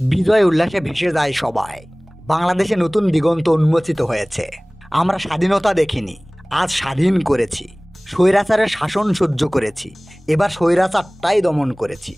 বিজয় উল্লাসে ভেসে যায় সবাই। বাংলাদেশে নতুন দিগন্ত উন্মোচিত হয়েছে। আমরা স্বাধীনতা দেখিনি, আজ স্বাধীন করেছি। স্বৈরাচারের শাসন সহ্য করেছি, এবার স্বৈরাচারটাই দমন করেছি।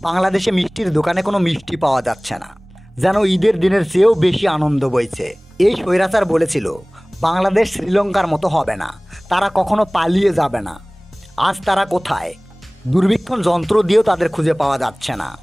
বাংলাদেশে মিষ্টির দোকানে কোনো মিষ্টি পাওয়া যাচ্ছে না, যেন ঈদের দিনের চেয়েও বেশি আনন্দ বইছে। এই স্বৈরাচার বলেছিল, বাংলাদেশ শ্রীলঙ্কার মতো হবে না, তারা কখনো পালিয়ে যাবে না। আজ তারা কোথায়? দুর্ভিক্ষণ যন্ত্র দিয়েও তাদের খুঁজে পাওয়া যাচ্ছে না।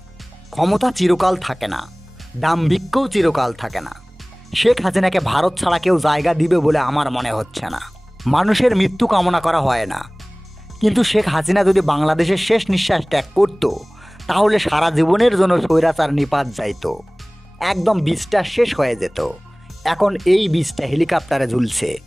ক্ষমতা চিরকাল থাকে না দাম্ভিক্যও চিরকাল থাকে না। শেখ হাসিনাকে ভারত ছাড়া কেউ জায়গা দিবে বলে আমার মনে হচ্ছে না। মানুষের মৃত্যু কামনা করা হয় না। কিন্তু শেখ হাসিনা যদি বাংলাদেশের শেষ নিঃশ্বাস ত্যাগ করতো, তাহলে সারা জীবনের জন্য স্বৈরাচার নিপাত যাইত। একদম বীজটা শেষ হয়ে যেত। এখন এই বীজটা হেলিকপ্টারে ঝুলছে।